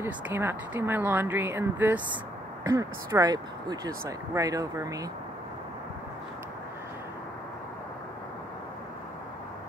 just came out to do my laundry and this stripe, which is like right over me,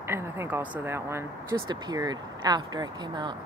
and I think also that one just appeared after I came out,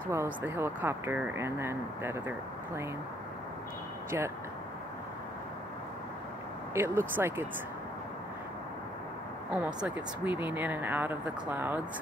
as well as the helicopter and then that other plane, jet. It looks like it's almost like it's weaving in and out of the clouds.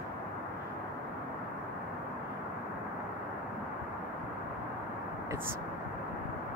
It's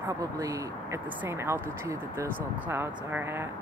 probably at the same altitude that those little clouds are at.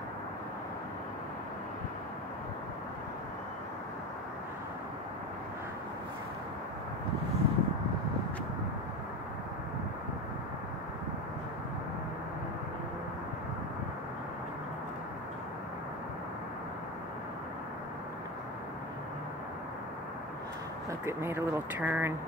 Look, it made a little turn,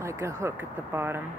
like a hook at the bottom.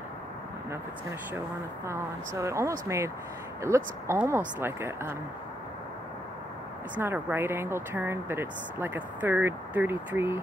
Don't know if it's going to show on the phone. So it almost made, it looks almost like a, um, it's not a right angle turn, but it's like a third 33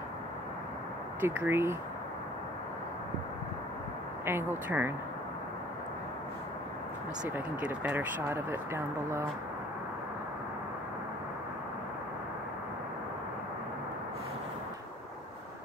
degree angle turn. Let's see if I can get a better shot of it down below.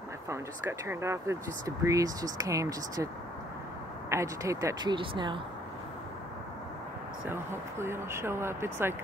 My phone just got turned off. Just a breeze just came just to agitate that tree just now. So hopefully it'll show up. It's like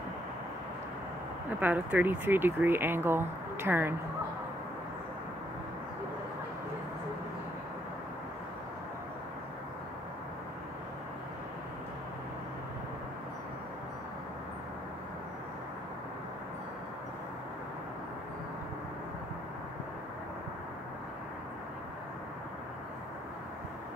about a 33 degree angle turn.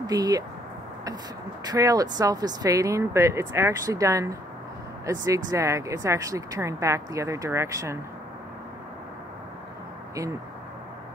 The trail itself is fading, but it's actually done a zigzag. It's actually turned back the other direction and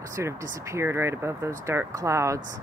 sort of disappeared right above those dark clouds.